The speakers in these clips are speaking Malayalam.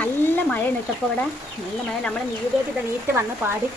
നല്ല മഴയാണ് കേട്ടോ ഇപ്പോൾ ഇവിടെ. നല്ല മഴ. നമ്മൾ നീരേക്ക് തെളിയിട്ട് വന്ന് പാടി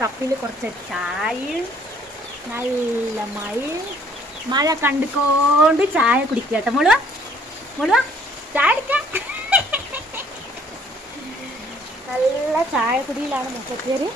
കപ്പിൽ കുറച്ച് ചായ. നല്ല മഴ. മഴ കണ്ടുകൊണ്ട് ചായ കുടിക്കുക കേട്ടോ. മുഴുവ മുഴുവ ചായ എടുക്കാം നല്ല ചായ കുടിയിലാണ് മുപ്പത്തേര്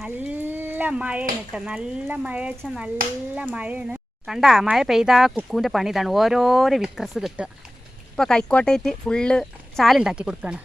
നല്ല മഴയാണ് കേട്ടോ. നല്ല മഴ വെച്ചാൽ നല്ല മഴയാണ്. കണ്ടാ മഴ പെയ്താ കുക്കുവിന്റെ പണി ഇതാണ്. ഓരോരോ വിക്രസ് കിട്ടുക. ഇപ്പോൾ കൈക്കോട്ടയിട്ട് ഫുള്ള് ചാലുണ്ടാക്കി കൊടുക്കുകയാണ്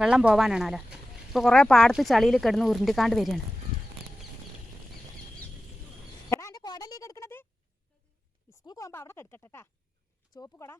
വെള്ളം പോവാനാണല്ലോ. ഇപ്പോൾ കുറേ പാടത്ത് ചളിയിൽ കിടന്ന് ഉരുണ്ടിക്കാണ്ട് വരികയാണ്. എടാ എന്റെ കുടലേ കിടക്കണത്? സ്കൂൾ പോകുമ്പോൾ അവിടെ കിടക്കട്ടെ ചോപ്പ് കൊട.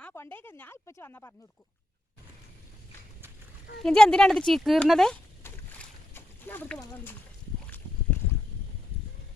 ആ കൊണ്ടേക്ക്. ഞാൻ ഇപ്പച്ച് വന്നാൽ പറഞ്ഞു കൊടുക്കും. ഇഞ്ചി എന്തിനാണ് ഇത് ചീ കീറുന്നത്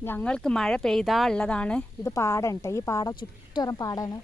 ഞങ്ങൾക്ക് മഴ പെയ്താ ഉള്ളതാണ്. ഇത് പാടം കേട്ടോ ഈ പാടം ചുറ്റോറം പാടാണ്.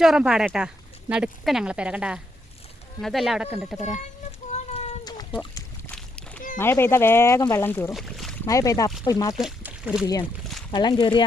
ചുറ്റോറം പാടേട്ടാ. നടുക്ക ഞങ്ങളെ പെര കണ്ടാ? ഞങ്ങളതെല്ലാം അവിടെ കണ്ടിട്ട് പെര. ഓ മഴ പെയ്താൽ വേഗം വെള്ളം കയറും മഴ പെയ്താൽ അപ്പം ഇമ്മാക്ക് ഒരു വിളിയാണ്. വെള്ളം കയറിയ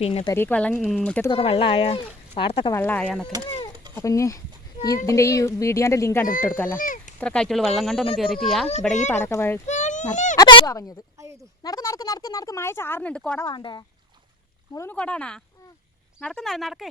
പിന്നെ പെരീക്ക് വെള്ളം മുറ്റത്തൊക്കെ വെള്ളമായ പാടത്തൊക്കെ വെള്ളമായെന്നൊക്കെ അപ്പം ഇനി ഈ ഇതിന്റെ ഈ വീഡിയോന്റെ ലിങ്ക് കണ്ട് വിട്ടെടുക്കാമല്ലോ ഇത്ര കാറ്റുള്ള വെള്ളം കണ്ടൊന്നും കയറിയിട്ടില്ല ഇവിടെ ഈ പാടൊക്കെ പറഞ്ഞത് നടക്ക് നടക്ക് നടക്ക് നടക്ക്. മഴ ചാറിനുണ്ട്. കുട വേണ്ടേ? മുഴുവൻ കുടാണാ? നടക്ക് നടക്കേ നടക്ക്.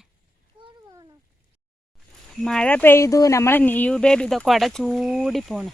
മഴ പെയ്തു നമ്മളെ ന്യൂ ബേബി ഇതൊക്കെ അവിടെ ചൂടി പോണ്.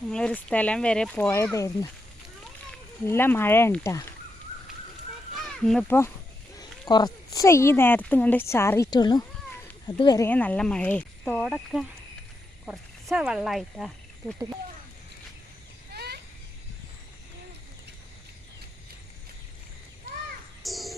ഞങ്ങളൊരു സ്ഥലം വരെ പോയതായിരുന്നു. നല്ല മഴ ഉണ്ടാ ഇന്നിപ്പോൾ കുറച്ച് ഈ നേരത്തും കണ്ട് ചാറിയിട്ടുള്ളൂ. അതുവരെ നല്ല മഴയായി തോടൊക്കെ കുറച്ച് വെള്ളമായിട്ടാ വീട്ടിൽ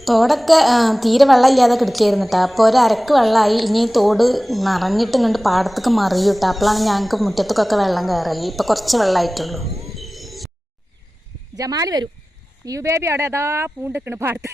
തോടൊക്കെ തീരെ വെള്ളമില്ലാതെ കിടക്കായിരുന്നു കേട്ടോ അപ്പോൾ ഒരു അരക്ക് വെള്ളമായി. ഇനി തോട് നിറഞ്ഞിട്ട് കണ്ട് പാടത്തേക്ക് മറിയും കേട്ടോ അപ്പോഴാണ് ഞങ്ങൾക്ക് മുറ്റത്തേക്കൊക്കെ വെള്ളം കയറൽ ഇപ്പം കുറച്ച് വെള്ളമായിട്ടുള്ളൂ ജമാൽ വരും. ന്യൂ ബേബി അവിടെ അതാ പൂണ്ടിക്കണ് പാടത്ത്?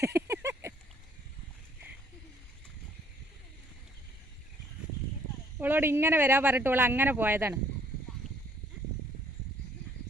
ഓളോട് ഇങ്ങനെ വരാൻ പറഞ്ഞിട്ട് അങ്ങനെ പോയതാണ്.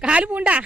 കാൽ പൂണ്ടാ?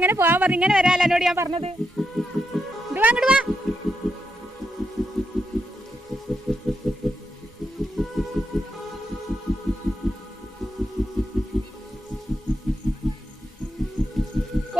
അങ്ങനെ പോവാൻ പറഞ്ഞു. ഇങ്ങനെ വരാല്ല എന്നോട് ഞാൻ പറഞ്ഞത്. ഇങ്ങട് വാ വാ.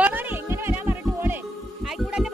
ഓളോടെ ഇങ്ങനെ വരാൻ പറഞ്ഞിട്ട് ഓളെ ആയിക്കൂടെ തന്നെ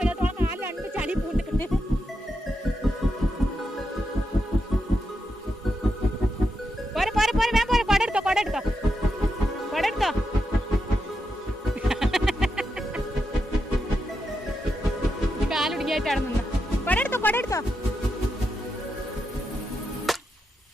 കൊട എടുത്തോ.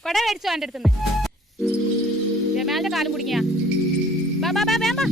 കൊട മേടിച്ചോ എന്റെ അടുത്തുനിന്ന് ജമാലിന്റെ കാലും കുടുങ്ങിയ. ബാ ബാ ബാ വേം ബാ.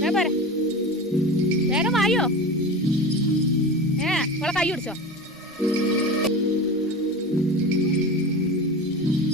വേഗം പോരെ. വേഗം വായോ. ഏ അവളെ കൈ പിടിച്ചോ.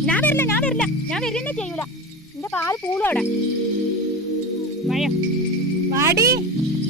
ഞാൻ വരില്ല ഞാൻ വരില്ല. ഞാൻ വരുന്നേ ചെയ്യൂല. എന്റെ കാൽ പൂളും അവിടെ. മഴ വാടി.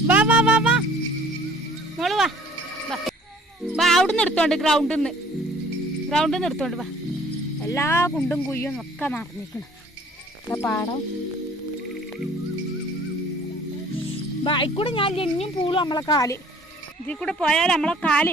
വാ വാ വാ വാ. മോൾ വാ. വാ. അവിടുന്ന് എടുത്തോണ്ട് ഗ്രൗണ്ടിൽ നിന്ന് ഗ്രൗണ്ടിൽ നിന്ന് എടുത്തോണ്ട് വാ. എല്ലാ കുണ്ടും കുയ്യും ഒക്കെ നിറഞ്ഞിരിക്കണം. ഇവിടെ പാടം? ബായിക്കൂടെ ഞാൻ ഇനിയും പൂളും നമ്മളെ കാൽ. ഇതിൽ കൂടെ പോയാൽ നമ്മളെ കാൽ.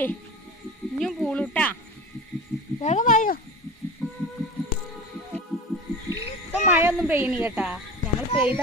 ഇനിയും പൂളൂട്ടാ വേഗം വായോ. ഇപ്പൊ ഒന്നും പെയ്യണി കേട്ടാ പെയ്ത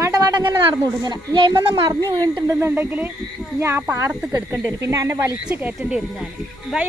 മട മട അങ്ങനെ നടന്നുവിടും ഇങ്ങനെ. ഇനി അയിമെന്ന് മറിഞ്ഞു വീണിട്ടുണ്ടെന്നുണ്ടെങ്കിൽ ഇനി ആ പാടത്ത് കെടുക്കേണ്ടി വരും. പിന്നെ എന്നെ വലിച്ച് കയറ്റേണ്ടി വരും ഞാൻ. ഭയ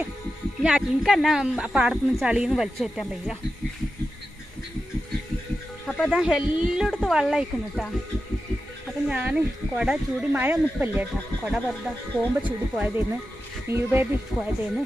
ഞാൻ എനിക്ക് എന്നെ ആ പാടത്തുനിന്ന് ചളിന്ന് വലിച്ചു കയറ്റാൻ വയ്യ. അപ്പോൾ അതാ എല്ലായിടത്തും വെള്ളം അയക്കുന്നു കേട്ടോ. അപ്പം ഞാൻ കുട ചൂടി മഴ ഒന്നും ഇപ്പം ഇല്ല കേട്ടോ. കുട വെറുതെ പോകുമ്പോൾ ചൂടി പോയതായിരുന്നു ന്യൂ ബേബി പോയതായിരുന്നു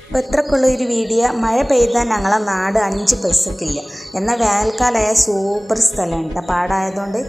ഇപ്പോൾ ഇത്രക്കുള്ള ഒരു വീഡിയോ മഴ പെയ്താൽ ഞങ്ങളെ നാട് അഞ്ച് പൈസക്കില്ല എന്നാൽ വേനൽക്കാലമായ സൂപ്പർ സ്ഥലമാണ് കേട്ടോ പാടായതുകൊണ്ട്.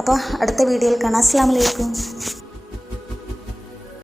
അപ്പോൾ അടുത്ത വീഡിയോയിൽ കാണാം. അസ്സാം വലൈക്കും